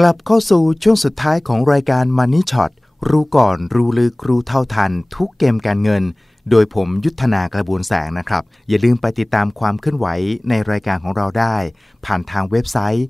กลับเข้าสู่ช่วงสุดท้ายของรายการ Money Shot รู้ก่อนรู้ลึกรู้เท่าทัน ทุกเกมการเงิน โดยผมยุทธนากระบวนแสงนะครับ อย่าลืมไปติดตามความเคลื่อนไหวในรายการของเราได้ ผ่านทางเว็บไซต์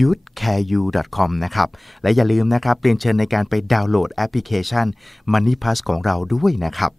y o u t h c a r e y o u c o m นะครับ และอย่าลืมนะครับเรียนเชิญในการไปดาวน์โหลดแอปพลิเคชัน Money Pass ของเราด้วยนะครับ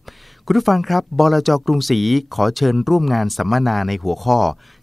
คุณผู้ฟังครับบลจกรุงศรีขอเชิญร่วมงานสัมมนาในหัวข้อ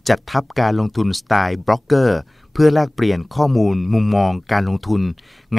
จัดทับการลงทุนสไตล์บล็อกเกอร์เพื่อแลกเปลี่ยนข้อมูลมุมมองการลงทุน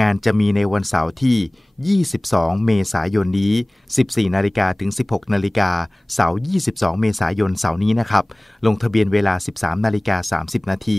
งานจะมีในวันเสาร์ที่ 22 เมษายนนี้ 14 นาฬิกาถึง 16 นาฬิกา เสาร์ 22 เมษายนเสาร์นี้นะครับ ลงทะเบียนเวลา 13 นาฬิกา 30 นาที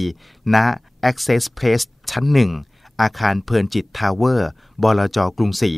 ณ Access Place ชั้น1อาคารเพลินจิตทาวเวอร์ บลจกรุงศรี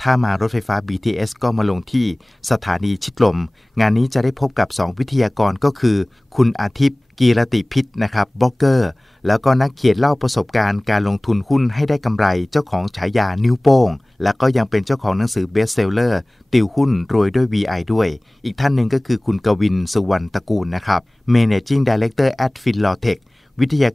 ถ้ามารถไฟฟ้า BTS ก็มาลงที่สถานีชิดลม งานนี้จะได้พบกับ 2 วิทยากรก็คือ คุณอาทิตย์กีรติพิษนะครับบล็อกเกอร์ แล้วก็นักเขียนเล่าประสบการณ์การลงทุนหุ้นให้ได้กำไรเจ้าของฉายานิ้วโป้ง แล้วก็ยังเป็นเจ้าของหนังสือเบสเซลเลอร์ติวหุ้นรวยด้วย VI ด้วย อีกท่านหนึ่งก็คือคุณกวินสุวรรณตระกูลนะครับ Managing Director at FinLawTech วิทยา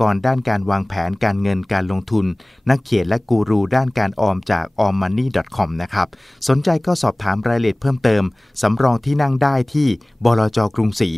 กรด้านการวางแผนการเงินการลงทุน นักเขียนและกูรูด้านการออมจาก allmoney.com นะครับ สนใจก็สอบถามรายละเอียดเพิ่มเติม สำรองที่นั่งได้ที่บลจกรุงศรี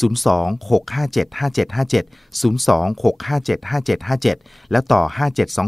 02-657-5757 02-657-5757 แล้วต่อ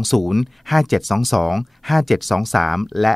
5720 5722 5723 และ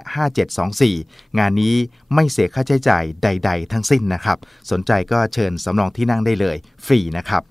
5724 งานนี้ไม่เสียค่าใช้จ่ายใด ๆ ทั้งสิ้นนะครับ สนใจก็เชิญสำรองที่นั่งได้เลย ฟรีนะครับ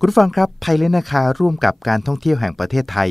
คุณฟังครับไทยเลนนาคาร่วมกับการท่องเที่ยวแห่งประเทศไทย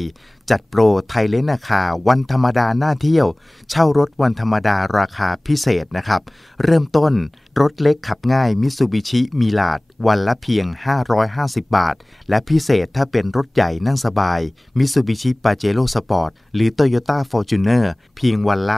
จัดโปรไทยเลนนาคาวันธรรมดาหน้าเที่ยว เช่ารถวันธรรมดาราคาพิเศษนะครับ เริ่มต้นรถเล็กขับง่ายมิ t ซูบิชิมีลาดวันละเพียง 550 บาท และพิเศษถ้าเป็นรถใหญ่นั่งสบายมิ t ซูบิชิปาเจโร่สปอร์ตหรือ Toyota Fortuner เพียงวันละ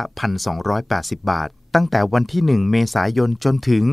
1,280 บาท ตั้งแต่วันที่ 1 เมษายนจนถึง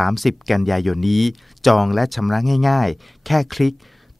30 กันยายนนี้ จองและชำระง่ายๆ แค่คลิก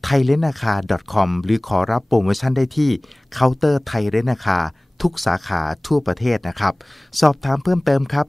t h a i l e n a c a com หรือขอรับโปรโมชั่นได้ที่เคาน์เตอร์ไทยเลนาคาทุกสาขาทั่วประเทศนะครับ สอบถามเพิ่มเติมครับ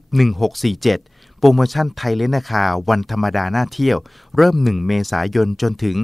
1647 โปรโมชั่นไทยเลนาคาวันธรรมดาหน้าเที่ยว เริ่ม 1 เมษายนจนถึง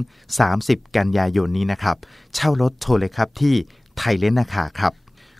30 กันยายนนี้นะครับ เช่ารถโทรเลยครับที่ไทยเลนาคาครับ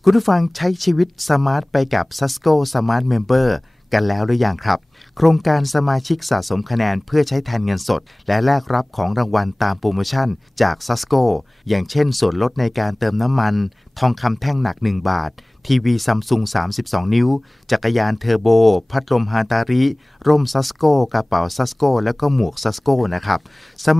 คุณผู้ฟังใช้ชีวิตสมาร์ทไปกับ s a s c o Smart Member กันแล้วหรือยังครับ โครงการสมาชิกสะสมคะแนนเพื่อใช้แทนเงินสด และแลกรับของรางวัลตามโปรโมชั่นจาก s a s c o อย่างเช่นส่วนลดในการเติมน้ำมัน ทองคำแท่งหนัก 1 บาท ทีวีซัมซุง 32 นิ้ว จักรยานเทอร์โบ พัดลมฮาตาริ ร่มซัสโกกระเป๋าซัสโกและก็หมวกซัสโกนะครับ ส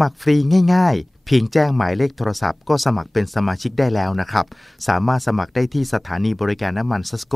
มัครฟรีง่าย พียงแจ้งหมายเลขโทรศัพท์ก็สมัครเป็นสมาชิกได้แล้วนะครับ สามารถสมัครได้ที่สถานีบริการน้ำมันซัสโก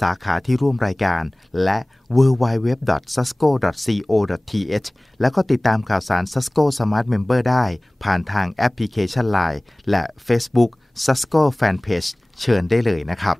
สาขาที่ร่วมรายการ และ www.sasco.co.th แล้วก็ติดตามข่าวสาร Sasco Smart Member ได้ ผ่านทางแอปพลิเคชัน Line และ Facebook Sasco Fanpage เชิญได้เลยนะครับ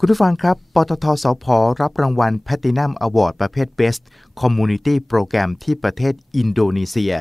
คุณผู้ฟังครับ ปตทสพรับรางวัล Platinum Award ประเภท Best Community Program ที่ประเทศอินโดนีเซีย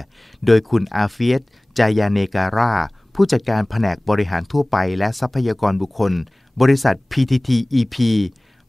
โดยคุณอาเฟียสจายาเนการา ผู้จัดการแผนกบริหารทั่วไปและทรัพยากรบุคคล บริษัท PTT EP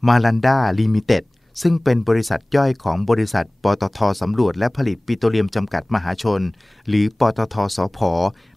มาลันดาลิมิเต็ดซึ่งเป็นบริษัทย่อยของบริษัท ปตทสำรวจและผลิตปิโตรเลียมจำกัดมหาชน หรือปตทสพ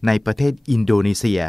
ในประเทศอินโดนีเซีย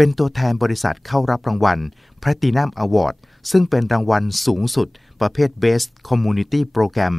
เป็นตัวแทนบริษัทเข้ารับรางวัล Platinum Award ซึ่งเป็นรางวัลสูงสุด ประเภท Best Community Program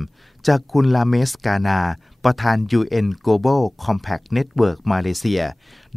จากคุณลาเมสกานา ประธาน UN Global Compact Network มาเลเซีย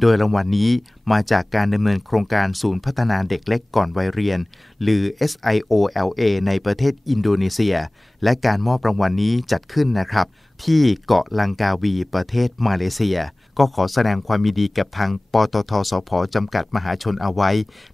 โดยรางวัลนนี้มาจากการดำเนินโครงการศูนย์พัฒนาเด็กเล็กก่อนวัยเรียน หรือ SIOLA ในประเทศอินโดนีเซีย และการมอบรางวัลนนี้จัดขึ้นนะครับ ที่เกาะลังกาวีประเทศมาเลเซีย ก็ขอแสดงความยินดีกับทางปตทสพจำกัดมหาชนเอาไว้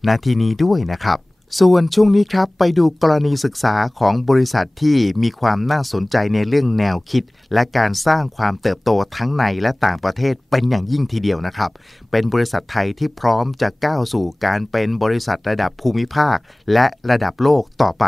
ณที่นี้ด้วยนะครับส่วนช่วงนี้ครับไปดูกรณีศึกษาของบริษัทที่มีความน่าสนใจในเรื่องแนวคิด และการสร้างความเติบโตทั้งในและต่างประเทศเป็นอย่างยิ่งทีเดียวนะครับ เป็นบริษัทไทยที่พร้อมจะก้าวสู่การเป็นบริษัทระดับภูมิภาค และระดับโลกต่อไป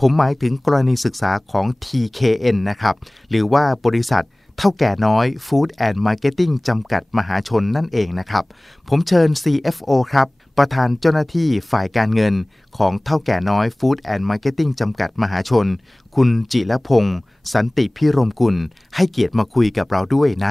ผมหมายถึงกรณีศึกษาของ TKN นะครับหรือว่าบริษัท เท่าแก่น้อย Food and Marketing จำกัดมหาชนนั่นเองนะครับ ผมเชิญ CFO ครับ ประธานเจ้าหน้าที่ฝ่ายการเงินของเท่าแก่น้อย Food and Marketing จำกัดมหาชน คุณจิรพงศ์สันติพิรมกุล ให้เกียรติมาคุยกับเราด้วยใน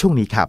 ช่วงนี้ครับ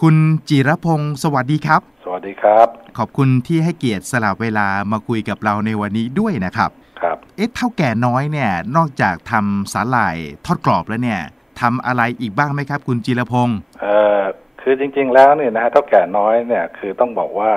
คุณจิรพงศ์สวัสดีครับ สวัสดีครับ ขอบคุณที่ให้เกียรติสละเวลามาคุยกับเราในวันนี้ด้วยนะครับครับเอ๊ะเท่าแก่น้อยเนี่ยนอกจากทำสาหร่ายทอดกรอบแล้วเนี่ย ทำอะไรอีกบ้างไหมครับ คุณจิรพงศ์เอ่อคือจริง ๆ แล้วเนี่ยนะฮะเท่าแก่น้อยเนี่ยคือต้องบอกว่า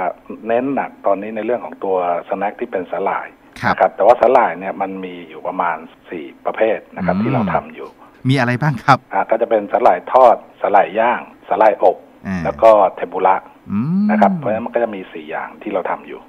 เน้นหนักตอนนี้ในเรื่องของตัวสแน็คที่เป็นสาหร่ายครับนะครับแต่ว่าสาหร่ายเนี่ยมันมีอยู่ประมาณ 4 ประเภทนะครับอืมที่เราทำอยู่ มีอะไรบ้างครับอ่าก็จะเป็นสาหร่ายทอดสาหร่ายย่างสาหร่ายอบอ่าแล้วก็เทมปุระอืมนะครับเพราะฉะนั้นมันก็จะมี 4 อย่างที่เราทำอยู่ครับอ่า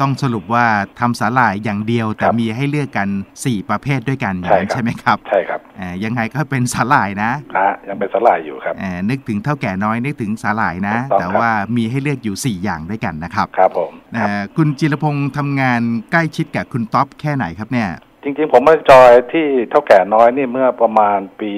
ต้องสรุปว่าทำสาหร่ายอย่างเดียวแต่ครับมีให้เลือกกัน 4 ประเภทด้วยกันอย่างใช่นั้นครับใช่ไหมครับใช่ครับอ่ายังไงก็เป็นสาหร่ายนะนะฮะยังเป็นสาหร่ายอยู่ครับอ่านึกถึงเท่าแก่น้อยนึกถึงสาหร่ายนะถูกต้องแต่ครับว่ามีให้เลือกอยู่ 4 อย่างด้วยกันนะครับครับผมอ่าคุณจิรพงศ์ทำงานใกล้ชิดกับคุณท็อปแค่ไหนครับเนี่ยจริงๆ ผมมาจอยที่เท่าแก่น้อยนี่เมื่อประมาณปี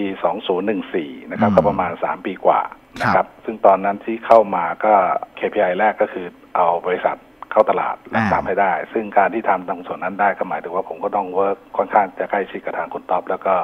2014 นะครับอืมก็ประมาณ 3 ปีกว่านะคครัรับบซึ่งตอนนั้นที่เข้ามาก็ KPI แรกก็คือเอาบริษัท เข้าตลาดและอ่าทำให้ได้ ซึ่งการที่ทำตรงส่วนนั้นได้ก็หมายถึงว่าผมก็ต้องเวิร์กค่อนข้างจะใกล้ชิดกับทางคุณท็อปแล้วก็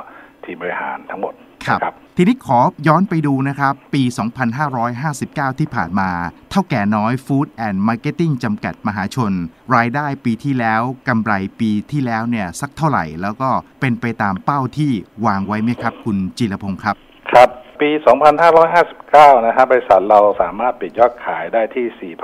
ทีมบริหารทั้งหมดครับนะครับทีนี้ขอย้อนไปดูนะครับ ปี 2559 ที่ผ่านมา เท่าแก่น้อย Food and Marketing จำกัดมหาชน รายได้ปีที่แล้วกำไรปีที่แล้วเนี่ยสักเท่าไหร่ แล้วก็เป็นไปตามเป้าที่วางไว้ไหมครับ คุณจิรพงศ์ครับ ครับปี 2559 นะครับบริษัทเราสามารถปิดยอดขายได้ที่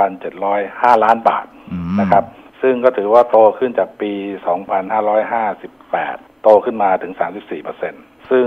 4,705 ล้านบาทอืม นะครับ ซึ่งก็ถือว่าโตขึ้นจากปี 2558 โตขึ้นมาถึง 34เปอร์เซ็นซึ่ง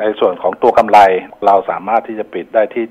ในส่วนของตัวกำไรเราสามารถที่จะปิดได้ที่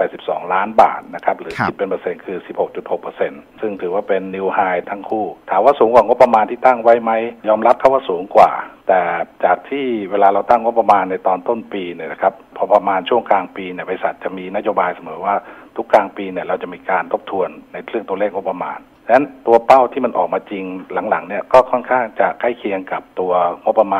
782 ล้านบาทนะครับหรือครับคิดเป็นเปอร์เซ็นต์คือ 16.6เปอร์เซ็นซึ่งถือว่าเป็นนิวไฮทั้งคู่ ถามว่าสูงกว่างบประมาณที่ตั้งไว้ไหม ยอมรับเขาว่าสูงกว่า แต่จากที่เวลาเราตั้งงบประมาณในตอนต้นปีเนี่ยนะครับพอประมาณช่วงกลางปีเนี่ยบริษัทจะมีนโยบายเสมอว่า ทุกกลางปีเนี่ยเราจะมีการทบทวนในเรื่องตัวเลขงบประมาณดังนั้นตัวเป้าที่มันออกมาจริงหลังๆเนี่ยก็ค่อนข้างจะใกล้เคียงกับตัวงบประม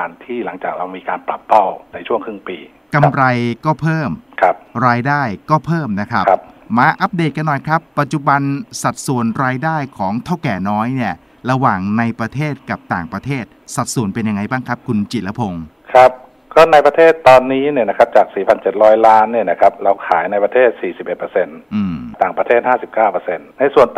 าณที่หลังจากเรามีการปรับเป้าในช่วงครึ่งปีกำไรก็เพิ่มครับรายได้ก็เพิ่มนะครับครับมาอัปเดตกันหน่อยครับ ปัจจุบันสัดส่วนรายได้ของเท่าแก่น้อยเนี่ยระหว่างในประเทศกับต่างประเทศ สัดส่วนเป็นยังไงบ้างครับ คุณจิรพงศ์ครับ ก็ในประเทศตอนนี้เนี่ยนะครับจาก 4,700 ล้านเนี่ยนะครับเราขายในประเทศ 41เปอร์เซ็นต์อืมต่างประเทศ 59เปอร์เซ็นต์ในส่วน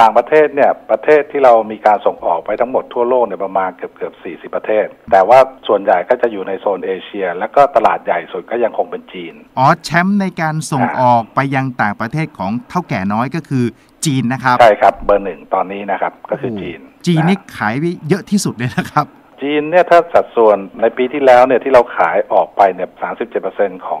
ต่างประเทศเนี่ยประเทศที่เรามีการส่งออกไปทั้งหมดทั่วโลกเนี่ยประมาณเกือบเกือบ40 ประเทศ แต่ว่าส่วนใหญ่ก็จะอยู่ในโซนเอเชีย แล้วก็ตลาดใหญ่สุดก็ยังคงเป็นจีน อ๋อแชมป์ในการส่งอ่าออกไปยังต่างประเทศของเท่าแก่น้อยก็คือจีนนะครับ ใช่ครับเบอร์หนึ่งตอนนี้นะครับก็คือจีน จีนนี่ะขายไปเยอะที่สุดเลยนะครับ จีนเนี่ยถ้าสัดส่วนในปีที่แล้วเนี่ยที่เราขายออกไปเนี่ย37%ของ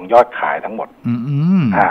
ยอดขายทั้งหมดอืมอืมอ่า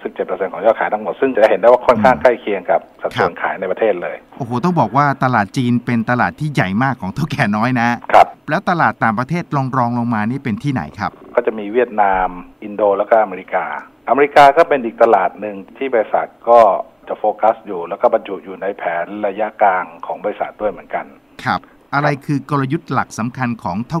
37%ของยอดขายทั้งหมด ซึ่งจะเห็นได้ว่าค่อนข้างใกล้เคียงกับสัดส่วนครับขายในประเทศเลย โอ้โห ต้องบอกว่าตลาดจีนเป็นตลาดที่ใหญ่มากของเท่าแก่น้อยนะ ครับ แล้วตลาดต่างประเทศรองรองลงมานี่เป็นที่ไหนครับ ก็จะมีเวียดนาม อินโดแล้วก็อเมริกา อเมริกาก็เป็นอีกตลาดหนึ่งที่บริษัทก็จะโฟกัสอยู่แล้วก็บรรจุอยู่ในแผนระยะกลางของบริษัทด้วยเหมือนกัน ครับ อะไรคือกลยุทธ์หลักสำคัญของเท่า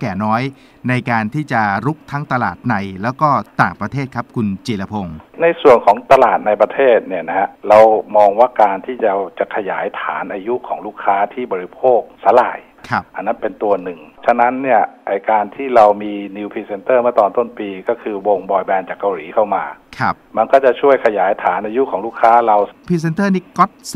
แก่น้อย ในการที่จะรุกทั้งตลาดในแล้วก็ต่างประเทศครับคุณจิรพงศ์ในส่วนของตลาดในประเทศเนี่ยนะฮะเรามองว่าการที่จะจะขยายฐานอายุของลูกค้าที่บริโภคสลายครับอันนั้นเป็นตัวหนึ่ง ฉะนั้นเนี่ยไอการที่เรามี New Presenter เมื่อตอนต้นปี ก็คือวงบอยแบนด์จากเกาหลีเข้ามา ครับ มันก็จะช่วยขยายฐานอายุของลูกค้าเราพรีเซนเตอร์นี่ก็ t เซ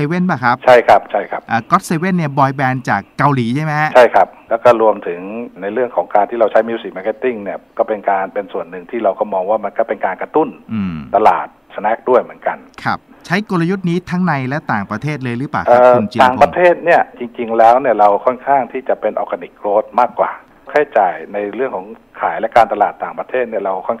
เว่นป่ะครับ ใช่ครับ ใช่ครับอ่าก็ t เซเว่นเนี่ยบอยแบนด์จากเกาหลีใช่ไหมฮะ ใช่ครับ แล้วก็รวมถึงในเรื่องของการที่เราใช้ Music Marketing เนี่ย ก็เป็นการเป็นส่วนหนึ่งที่เราก็มองว่ามันก็เป็นการกระตุ้นอืม ตลาด สแน็คด้วยเหมือนกันครับใช้กลยุทธ์นี้ทั้งในและต่างประเทศเลยหรือเปล่าคเอ่รับอคุณจิรต่างพประงศ์เทศเนี่ยจริง ๆ แล้วเนี่ยเราค่อนข้างที่จะเป็นออร์แกนิกโกรดมากกว่าขใช้จ่ายในเรื่องของขายและการตลาดต่างประเทศเนี่ยเราค่อน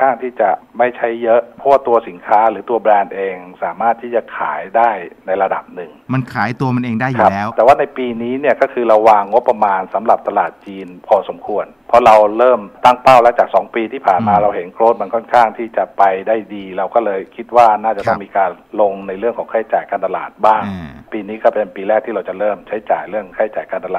ข้างที่จะไม่ใช้เยอะ เพราะว่าตัวสินค้าหรือตัวแบรนด์เองสามารถที่จะขายได้ในระดับหนึ่ง มันขายตัวมันเองได้อคยู่รับแล้ว แต่ว่าในปีนี้เนี่ยก็คือเราวางงบประมาณสำหรับตลาดจีนพอสมควร เพราะเราเริ่มตั้งเป้าแล้วจาก 2 ปีที่ผ่านมาอืมเราเห็นโกรธมันค่อนข้างที่จะไปได้ดี เราก็เลยคิดว่าน่าจะต้อคงรับมีการลงในเรื่องของค่าใช้จ่ายการตลาดบ้างอ่าปีนี้ก็เป็นปีแรกที่เราจะเริ่มใช้จ่ายเรื่องค่าใช้จ่ายการตล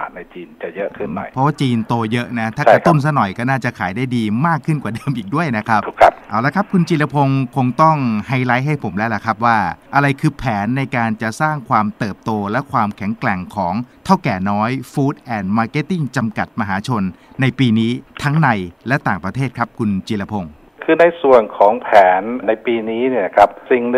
าดในจีนจะเยอะขึ้นหน่อยเพราะว่าจีนโตเยอะนะ ถ้าใช่กครับระตุ้นซะหน่อยก็น่าจะขายได้ดีมากขึ้นกว่าเดิมอีกด้วยนะครับถูกครับเอาละครับคุณจิรพงศ์คงต้องไฮไลท์ให้ผมแล้วล่ะครับว่า อะไรคือแผนในการจะสร้างความเติบโตและความแข็งแกร่งของเท่าแก่น้อย Food and Marketing จำกัดมหาชน ในปีนี้ทั้งในและต่างประเทศครับคุณจิรพงศ์คือในส่วนของแผนในปีนี้เนี่ยครับสิ่งห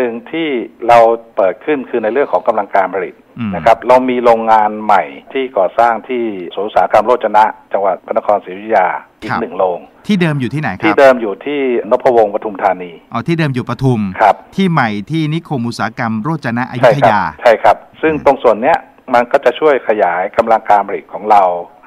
นึ่งที่เราเปิดขึ้นคือในเรื่องของกำลังการผลิตอืมนะครับเรามีโรงงานใหม่ที่ก่อสร้างที่สวนอุตสาหกรรมโรจนะ จังหวัดพระนครศรีอยุธยาอีกหนึ่งโรงที่เดิมอยู่ที่ไหนคที่รับเดิมอยู่ที่นพวงศ์ปทุมธานีอ๋อที่เดิมอยู่ปทุมครับที่ใหม่ที่นิคมอุตสาหกรรมโรจนะอยุใช่ธครัยาใช่ครับ ซึ่งตรงส่วนเนี้ยมันก็จะช่วยขยายกำลังการผลิตของเรา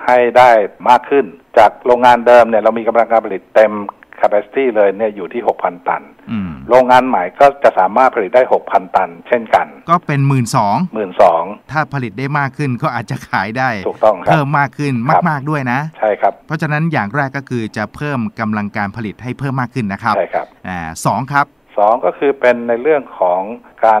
ให้ได้มากขึ้น จากโรงงานเดิมเนี่ยเรามีกำลังการผลิตเต็ม capacity เลยเนี่ยอยู่ที่ 6,000 ตันอืมโรงงานใหม่ก็จะสามารถผลิตได้ 6,000 ตัน เช่นกัน ก็เป็นหมื่นสอง12,000ถ้าผลิตได้มากขึ้นก็อาจจะขายได้ถูกต้องครับเพิ่มมากขึ้นครับมาก ๆ ด้วยนะ ใช่ครับ เพราะฉะนั้นอย่างแรกก็คือจะเพิ่มกำลังการผลิตให้เพิ่มมากขึ้นนะครับ ใช่ครับอ่าสองครับสองก็คือเป็นในเรื่องของการ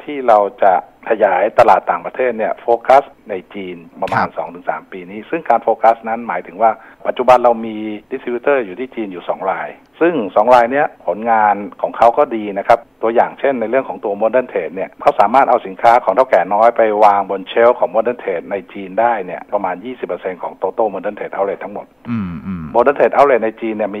ที่เราจะ ขยายตลาดต่างประเทศเนี่ยโฟกัสในจีนประมาณครับ2-3 ปีนี้ ซึ่งการโฟกัสนั้นหมายถึงว่าปัจจุบันเรามีดิสติบิวเตอร์อยู่ที่จีนอยู่ 2 ราย ซึ่ง 2 รายเนี้ยผลงานของเขาก็ดีนะครับ ตัวอย่างเช่นในเรื่องของตัว Modern Trade เนี่ยเขาสามารถเอาสินค้าของเท่าแก่น้อยไปวางบนเชลฟ์ของ Modern Trade ในจีนได้เนี่ยประมาณ 20%ของ Total Modern Trade Outlet ทั้งหมดอืมอืม Modern Trade Outlet ในจีนเนี่ยมี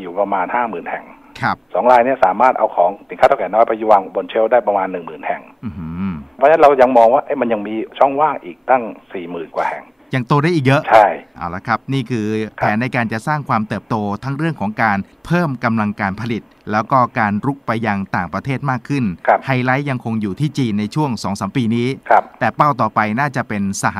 อยู่ประมาณ 50,000 แห่งครับสองรายเนี้สามารถเอาของสินค้าเท่าแก่น้อยไปวางบนเชลฟ์ได้ประมาณ 10,000 แห่งอือหือ เพราะฉะนั้นเรายังมองว่าเอ๊ะมันยังมีช่องว่างอีกตั้ง40,000กว่าแห่งยังโตได้อีกเยอะ ใช่ เอาละครับ นี่คือแผนในการจะสร้างความเติบโตทั้งเรื่องของการเพิ่มกำลังการผลิต แล้วก็การรุกไปยังต่างประเทศมากขึ้นครับไฮไลท์ยังคงอยู่ที่จีนในช่วง 2-3 ปีนี้ครับแต่เป้าต่อไปน่าจะเป็นสห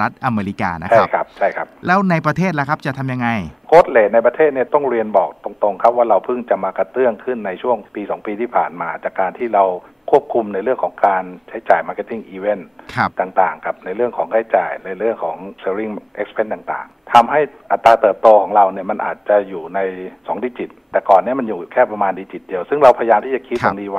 รัฐอเมริกานะใช่ครับครับ ใช่ครับ แล้วในประเทศล่ะครับจะทำยังไง โค้ดเลทในประเทศเนี่ยต้องเรียนบอกตรงๆ ครับว่าเราเพิ่งจะมากระเตื้องขึ้นในช่วงปี 2 ปีที่ผ่านมา จากการที่เรา ควบคุมในเรื่องของการใช้จ่าย Marketing Event ครับต่างๆครับในเรื่องของค่าใช้จ่ายในเรื่องของ Selling Expense ต่างๆทำให้อัตราเติบโตของเราเนี่ยมันอาจจะอยู่ใน 2 ดิจิต แต่ก่อนเนี่ยมันอยู่แค่ประมาณดิจิตเดียว ซึ่งเราพยายามที่จะคิดคตรับรงนี้ไ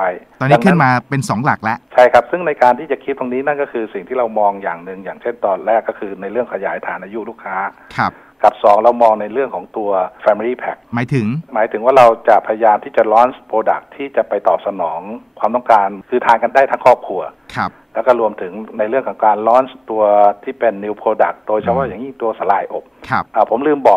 ว้ ตอนนี้ดังขึ้นมาเป็น 2 หลักแล้ว ใช่ครับ ซึ่งในการที่จะคิดตรงนี้นั่นก็คือสิ่งที่เรามองอย่างหนึ่งอย่างเช่นตอนแรกก็คือในเรื่องขยายฐานอายุลูกค้าครับ กับสองเรามองในเรื่องของตัว Family Pack หมายถึง หมายถึงว่าเราจะพยายามที่จะ launch product ที่จะไปตอบสนองความต้องการ คือทานกันได้ทั้งครอบครัวครับแล้วก็รวมถึงในเรื่องของการ launch ตัวที่เป็น new product โดยเฉพาะอย่างยิ่งตัวสลายอบครับอ่าผมลืมบ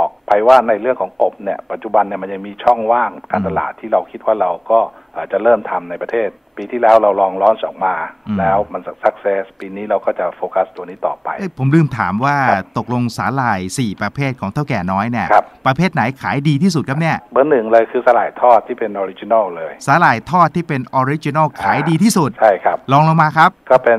อกไปว่าในเรื่องของอบเนี่ยปัจจุบันเนี่ยมันยังมีช่องว่างการตลาดที่เราคิดว่าเราก็อ่าจะเริ่มทำในประเทศ ปีที่แล้วเราลอง launch ออกมาอืมแล้วมัน success ปีนี้เราก็จะโฟกัสตัวนี้ต่อไปเอ้ยผมลืมถามว่าครับตกลงสาหร่าย 4 ประเภทของเท่าแก่น้อยเนี่ยครับประเภทไหนขายดีที่สุดครับเนี่ยเบอร์หนึ่งเลยคือสลายทอดที่เป็นออริจินอลเลย สาหร่ายทอดที่เป็นออริจินอลขายดีที่สุดใช่ครับลองลงมาครับ ก็เป็น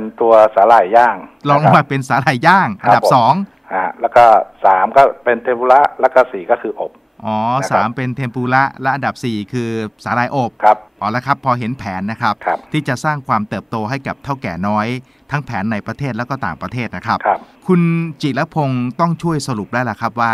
ตัวสาหร่ายย่าง ลองลงนะคมารับเป็นสาหร่ายย่างครับอันดับผมสองอ่าแล้วก็สามก็เป็นเทมปุระแล้วก็สี่ก็คืออบ อ๋อนะครับสามเป็นเทมปุระและอันดับ 4 คือสาหร่ายอบครับอ๋อแล้วครับ พอเห็นแผนนะครับครับที่จะสร้างความเติบโตให้กับเท่าแก่น้อย ทั้งแผนในประเทศแล้วก็ต่างประเทศนะครับครับคุณจิรพงศ์ต้องช่วยสรุปได้ละครับว่า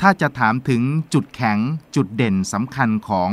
ถ้าจะถามถึงจุดแข็งจุดเด่นสำคัญของ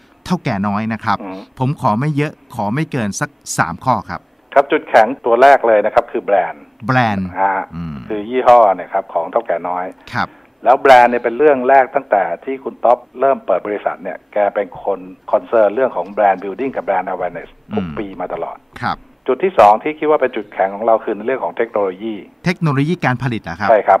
เท่าแก่น้อยนะครับอืมผมขอไม่เยอะขอไม่เกินสัก 3 ข้อครับ ครับจุดแข็งตัวแรกเลยนะครับ คือแบรนด์แบรนด์อ่าอืมคือยี่ห้อเนี่ยครับของเท่าแก่น้อยครับ แล้วแบรนด์เนี่ยเป็นเรื่องแรกตั้งแต่ที่คุณท็อปเริ่มเปิดบริษัทเนี่ยแกเป็นคนคอนเซิร์นเรื่องของแบรนด์บิ l ดิ้งกับแบรนด์ awareness ทุกอืมปีมาตลอดครับจุดที่สองที่คิดว่าเป็นจุดแข็งของเราคือในเรื่องของเทคโนโลยี เทคโนโลยีการผลิตนะครับใช่ครับ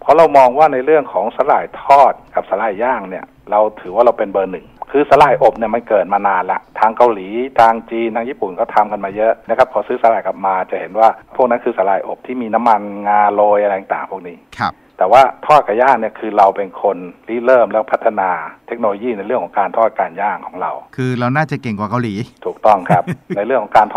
เพราะเรามองว่าในเรื่องของสลายทอดกับสลายย่างเนี่ย เราถือว่าเราเป็นเบอร์หนึ่งคือสลายอบเนี่ยมันเกิดมานานละทางเกาหลีทางจีนทางญี่ปุ่นก็ทำกันมาเยอะนะครับพอซื้อสลายกลับมาจะเห็นว่า พวกนั้นคือสลายอบที่มีน้ำมันงาโรยอะไรต่างๆพวกนี้ครับ แต่ว่าทอดกับย่างเนี่ยคือเราเป็นคนริเริ่มแล้วพัฒนาเทคโนโลยีในเรื่องของการทอดการย่างของเรา คือเราน่าจะเก่งกว่าเกาหลี ถูกต้องครับ ในเรื่องของการท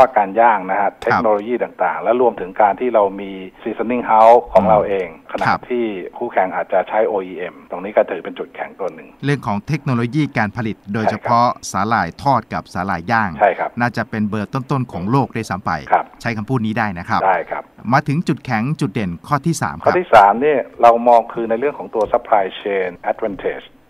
อดการย่างนะฮะเทคโนโลยีต่างๆ และรวมถึงการที่เรามี seasoning house ของเราเอง ขณะครับที่คู่แข่งอาจจะใช้ OEM ตรงนี้ก็ถือเป็นจุดแข็งตัวหนึ่ง เรื่องของเทคโนโลยีการผลิต โดยเฉพาะสาหร่ายทอดกับสาหร่ายย่าง ใช่ครับ น่าจะเป็นเบอร์ต้นๆของโลกได้วยซ้ำไปครับใช้คำพูดนี้ได้นะครับ ได้ครับ มาถึงจุดแข็งจุดเด่นข้อที่3คข้อรับที่สามเนี่ยเรามองคือในเรื่องของตัว supply chain advantage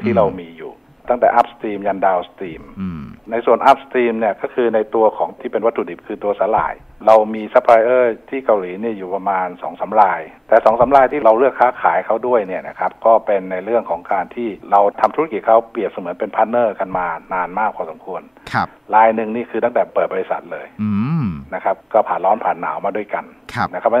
ที่อืมเรามีอยู่ ตั้งแต่ upstream ยัน downstream อืมในส่วน upstream เนี่ยก็คือในตัวของที่เป็นวัตถุดิบคือตัวสาหร่าย เรามีซัพพลายเออร์ที่เกาหลีเนี่ยอยู่ประมาณ2องสาราย แต่2องสารายที่เราเลือกค้าขายเขาด้วยเนี่ยนะครับก็เป็นในเรื่องของการที่เราทำธุรกิจเขาเปรียบเสมือนเป็นพาร์ทเนอร์กันมานานมากพอสมควร ครับรายหนึ่งนี่คือตั้งแต่เปิดบริษัทเลยอืมนะครับก็ผ่านร้อนผ่านหนาวมาด้วยกันครับนะครับเพราะฉ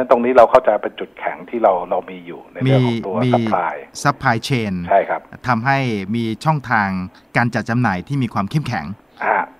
ะนั้นตรงนี้เราเข้าใจเป็นจุดแข็งที่เราเรามีอยู่ในมีเรื่องของตัวมีซัพพลายซัพพลายเชนใช่ครับทำให้มีช่องทางการจัดจำหน่ายที่มีความเข้มแข็งอ่า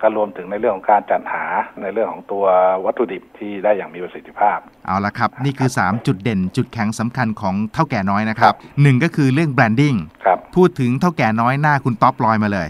ก็รวมถึงในเรื่องของการจัดหาในเรื่องของตัววัตถุดิบที่ได้อย่างมีประสิทธิภาพ เอาละครับ นี่คือ 3 จุดเด่นจุดแข็งสำคัญของเท่าแก่น้อยนะครับหนึ่งก็คือเรื่องแบรนดิ้งครับพูดถึงเท่าแก่น้อยหน้าคุณท็อปลอยมาเลย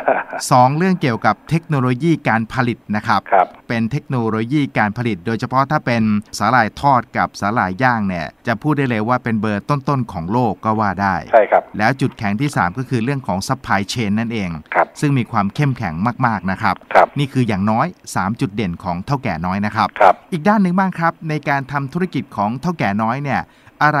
2 เรื่องเกี่ยวกับเทคโนโลยีการผลิตนะครับครับเป็นเทคโนโลยีการผลิต โดยเฉพาะถ้าเป็นสาหร่ายทอดกับสาหร่ายย่างเนี่ยจะพูดได้เลยว่าเป็นเบอร์ต้นๆของโลกก็ว่าได้ใช่ครับแล้วจุดแข็งที่ 3 ก็คือเรื่องของซัพพลายเชนนั่นเองครับซึ่งมีความเข้มแข็งมากๆนะครับครับ นี่คืออย่างน้อย 3 จุดเด่นของเท่าแก่น้อยนะครับครับอีกด้านหนึ่งบ้างครับ ในการทำธุรกิจของเท่าแก่น้อยเนี่ยอะไร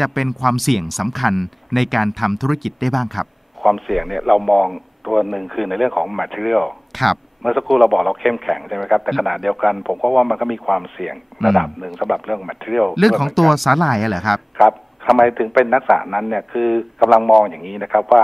จะเป็นความเสี่ยงสำคัญในการทำธุรกิจได้บ้างครับ ความเสี่ยงเนี่ยเรามองตัวหนึ่งคือในเรื่องของ material ครับเมื่อสักครู่เราบอกเราเข้มแข็งใช่ไหมครับ แต่ขณะเดียวกัน ผมก็ว่ามันก็มีความเสี่ยงระดับหนึ่งสำหรับเรื่อง material เรื่องของตัวสาหร่ายอะเหรอครับครับทำไมถึงเป็นนักษานั้นเนี่ยคือกำลังมองอย่างนี้นะครับว่า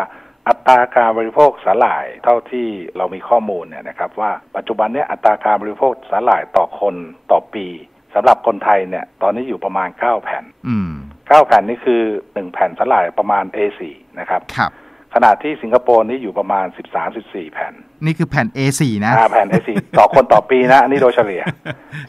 อัตราการบริโภคสาหร่ายเท่าที่เรามีข้อมูลเนี่ยนะครับ ว่าปัจจุบันเนี่ยอัตราการบริโภคสาหร่ายต่อคนต่อปีสำหรับคนไทยเนี่ยตอนนี้อยู่ประมาณ9แผ่นอืม9แผ่นนี่คือ1แผ่นสาหร่ายประมาณ A4 นะครับครับขณะที่สิงคโปร์นี่อยู่ประมาณ 13-14 แผ่น นี่คือแผ่น A4 นะ5แผ่น A4 ต่อคนต่อปีนะ อันนี้โดยเฉลี่ย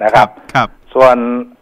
นะครับครับ ส่วน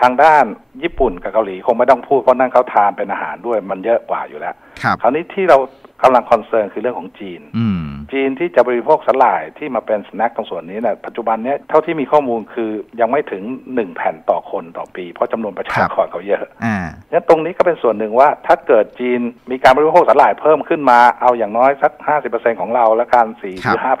ทางด้านญี่ปุ่นกับเกาหลีคงไม่ต้องพูดเพราะนั่นเขาทานเป็นอาหารด้วยมันเยอะกว่าอยู่แล้ว ครับคราวนี้ที่เรา กำลังคอนเซิร์นคือเรื่องของจีนอืมจีนที่จะบริโภคสลายที่มาเป็นสแน็คตรงส่วนนี้เนี่ยปัจจุบันเนี้ยเท่าที่มีข้อมูลคือยังไม่ถึงหนึ่งแผ่นต่อคนต่อปี เพราะจำนวนประชากรเขาเยอะอ่างั้นตรงนี้ก็เป็นส่วนหนึ่งว่าถ้าเกิดจีนมีการบริโภคสาหร่ายเพิ่มขึ้นมาเอาอย่างน้อยสัก50%ของเราและการสี่หรือห้าแ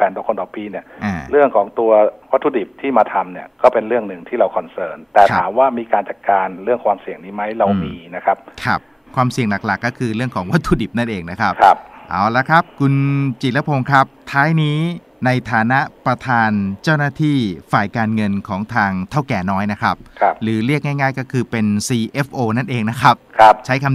ผ่นต่อคนต่อปีเนี่ยอ่าเรื่องของตัววัตถุดิบที่มาทำเนี่ยก็เป็นเรื่องหนึ่งที่เราคอนเซิร์นแต่ครับถามว่ามีการจัดการเรื่องความเสี่ยงนี้ไหมเราอืมมีนะครับครับความเสี่ยงหลักๆ ก็คือเรื่องของวัตถุดิบนั่นเองนะครับครับ เอาละครับ คุณจิรพงศ์ครับ ท้ายนี้ในฐานะประธานเจ้าหน้าที่ฝ่ายการเงินของทางเท่าแก่น้อยนะครับครับหรือเรียกง่าย ๆ ก็คือเป็น CFO นั่นเองนะครับครับใช้คำ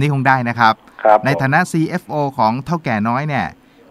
นี้คงได้นะครับครับในฐานะ CFO ของเท่าแก่น้อยเนี่ย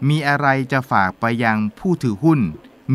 มีอะไรจะฝากไปยังผู้ถือหุ้น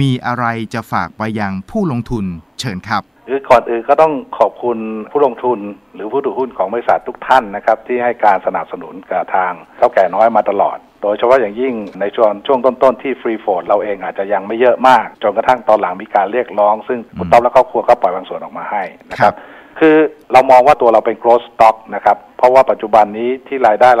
มีอะไรจะฝากไปยังผู้ลงทุนเชิญครับ คือก่อนอื่นก็ต้องขอบคุณผู้ลงทุนหรือผู้ถือหุ้นของบริษัททุกท่านนะครับ ที่ให้การสนับสนุนกับทางเท่าแก่น้อยมาตลอด โดยเฉพาะอย่างยิ่งในช่วงช่วงต้นๆที่ฟรีโฟดเราเองอาจจะยังไม่เยอะมาก จนกระทั่งตอนหลังมีการเรียกร้อง ซึ่งคุณต้อมและครอบครัวก็ปล่อยบางส่วนออกมาให้นะคครัรับบ คือเรามองว่าตัวเราเป็น growth stock นะครับ เพราะว่าปัจจุบันนี้ที่รายได้เ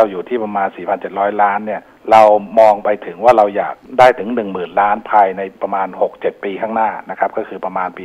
ราอยู่ที่ประมาณ 4,700 ล้านเนี่ย เรามองไปถึงว่าเราอยากได้ถึง 10,000 ล้านภายในประมาณ 6-7 ปีข้างหน้านะครับ ก็คือประมาณปี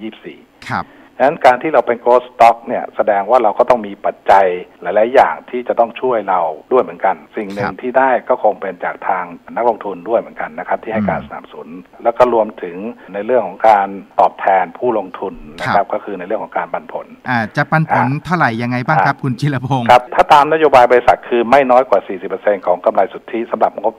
2023-2024 ครับ นั้นการที่เราเป็น growth stock เนี่ยแสดงว่าเราก็ต้องมีปัจจัยหลาย ๆ อย่างที่จะต้องช่วยเราด้วยเหมือนกัน สิ่งหนึ่คงรับที่ได้ก็คงเป็นจากทางนักลงทุนด้วยเหมือนกันนะครับ ที่ให้การอืมสนับสนุน แล้วก็รวมถึงในเรื่องของการตอบแทนผู้ลงทุนนะคครัรับบก็คือในเรื่องของการปันผลอ่าจะปันผลเท่าไหร่ยังไงบ้างครับคุณจิรพงศ์ครับถ้าตามนโยบายบริษัทคือไม่น้อยกว่า 40%ของกำไรสุทธิสำหรับงบ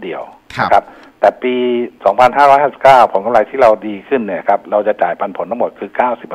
เดี่ยวครับนะครับ แต่ปี 2559 ผลกำไรที่เราดีขึ้นเนี่ยครับ เราจะจ่ายปันผลทั้งหมดคือ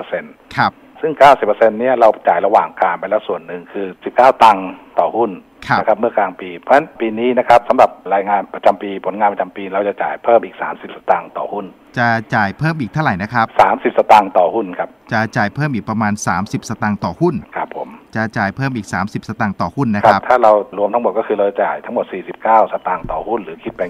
90%ครับ ซึ่ง 90%เนี่ยเราจ่ายระหว่างกลางไปแล้วส่วนหนึ่งคือ 19 ตังค์ต่อหุ้นครับนะครับเมื่อกลางปี เพราะฉะนั้นปีนี้นะครับสำหรับรายงานประจำปีผลงานประจำปี เราจะจ่ายเพิ่มอีก 30 สตางค์ต่อหุ้น จะจ่ายเพิ่มอีกเท่าไหร่นะครับ 30 สตางค์ต่อหุ้นครับจะจ่ายเพิ่มอีกประมาณ 30 สตางค์ต่อหุ้นครับผมจะจ่ายเพิ่มอีก 30 สตางค์ต่อหุ้นนะคครัรับบถ้าเรารวมทั้งหมดก็คือเราจ่ายทั้งหมด 49 สตางค์ต่อหุ้น หรือคิดเป็น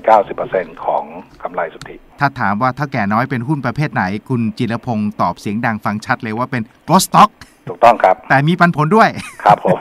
90%ของกำไรสุทธิถ้าถามว่าถ้าแก่น้อยเป็นหุ้นประเภทไหนคุณจิรพงศ์ตอบเสียงดังฟังชัดเลยว่าเป็น growth stock ถูกต้องครับ แต่มีปันผลด้วย ครับผม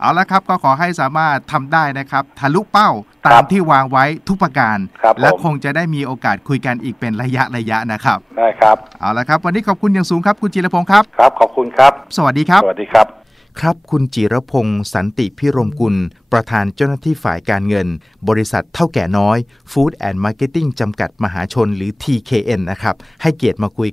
เอาละครับก็ขอให้สามารถทำได้นะครับ ทะลุเป้าครัตามบที่วางไว้ทุกประการครับผมและคงจะได้มีโอกาสคุยกันอีกเป็นระยะระยะนะครับ ได้ครับ เอาละครับ วันนี้ขอบคุณอย่างสูงครับ คุณจิรพงศ์ครับ ครับ ขอบคุณครับ สวัสดีครับ สวัสดีครับ ครับ คุณจิรพงศ์สันติพิรมกุล ประธานเจ้าหน้าที่ฝ่ายการเงิน บริษัทเท่าแก่น้อย Food and Marketing จำกัดมหาชนหรือ TKN นะครับ ให้เกียรติมาคุย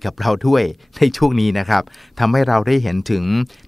กับเราด้วยในช่วงนี้นะครับทำให้เราได้เห็นถึง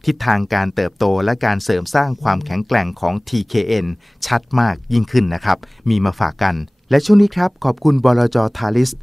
ทิศทางการเติบโตและการเสริมสร้างความแข็งแกร่งของ TKN ชัดมากยิ่งขึ้นนะครับ มีมาฝากกันและช่วงนี้ครับ ขอบคุณบลจทาริส 02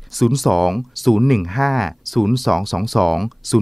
015 0222 02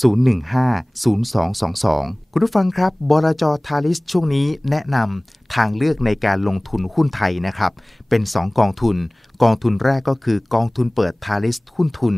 015 0222คุณผู้ฟังครับบลจทาริสช่วงนี้แนะนำทางเลือกในการลงทุนหุ้นไทยนะครับ เป็น 2 กองทุน กองทุนแรกก็คือกองทุนเปิดทาริสหุ้นทุน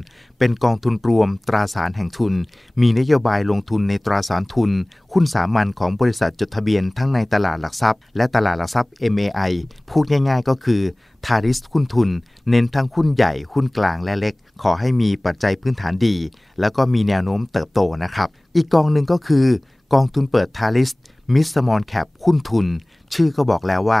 เป็นกองทุนรวมตราสารแห่งทุน มีนโยบายลงทุนในตราสารทุน หุ้นสามัญของบริษัทจดทะเบียนทั้งในตลาดหลักทรัพย์ และตลาดหลักทรัพย์ MAI พูดง่าย ๆ ก็คือทาริสหุ้นทุน เน้นทั้งหุ้นใหญ่หุ้นกลางและเล็ก ขอให้มีปัจจัยพื้นฐานดี แล้วก็มีแนวโน้มเติบโตนะครับ อีกกองหนึ่งก็คือ กองทุนเปิดทาริสมิสมอลแคปหุ้นทุน ชื่อก็บอกแล้วว่า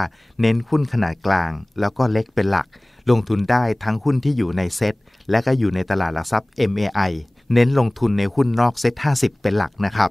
เน้นหุ้นขนาดกลาง แล้วก็เล็กเป็นหลัก ลงทุนได้ทั้งหุ้นที่อยู่ในเซ็ตและก็อยู่ในตลาดหลักทรัพย์ MAI เน้นลงทุนในหุ้นนอกเซ็ต50 เป็นหลักนะครับ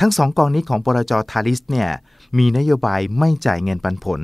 ทั้งสองกองนี้ของบรจทาริสเนี่ยมีนโยบายไม่จ่ายเงินปันผล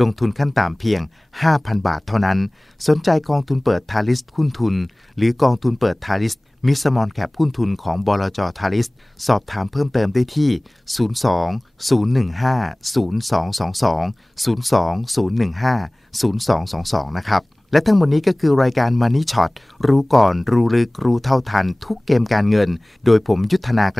ลงทุนขั้นต่ำเพียง 5,000 บาทเท่านั้น สนใจกองทุนเปิดทาริสหุ้นทุน หรือกองทุนเปิดทาริส มิสมอนแคปหุ้นทุนของบลจทาริส สอบถามเพิ่มเติมได้ที่ 02 015 0222 02 015 0222 นะครับ และทั้งหมดนี้ก็คือรายการ Money Shot รู้ก่อนรู้ลึกรู้เท่าทัน ทุกเกมการเงิน โดยผมยุทธนาก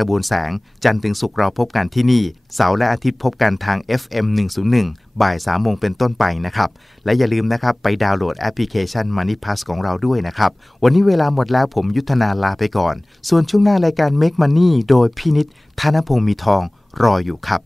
ระบวนแสง จันทร์ถึงศุกร์เราพบกันที่นี่ เสาร์และอาทิตย์พบกันทาง FM 101 บ่าย3โมงเป็นต้นไปนะครับ และอย่าลืมนะครับไปดาวน์โหลดแอปพลิเคชัน Money Pass ของเราด้วยนะครับ วันนี้เวลาหมดแล้วผมยุทธนาลาไปก่อน ส่วนช่วงหน้ารายการ Make Money โดยพินิษธนพงศ์มีทองรออยู่ครับ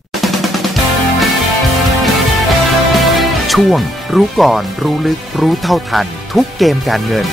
ช่วง รู้ก่อนรู้ลึกรู้เท่าทัน ทุกเกมการเงิน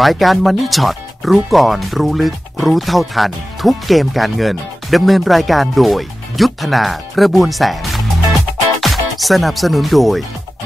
รายการ Money Shot รู้ก่อน รู้ลึก รู้เท่าทัน ทุกเกมการเงินดำเนินรายการโดย ยุทธนากระบวนแสง สนับสนุนโดย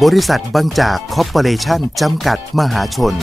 บริษัทบางจากคอร์ปอเรชั่นจำกัดมหาชน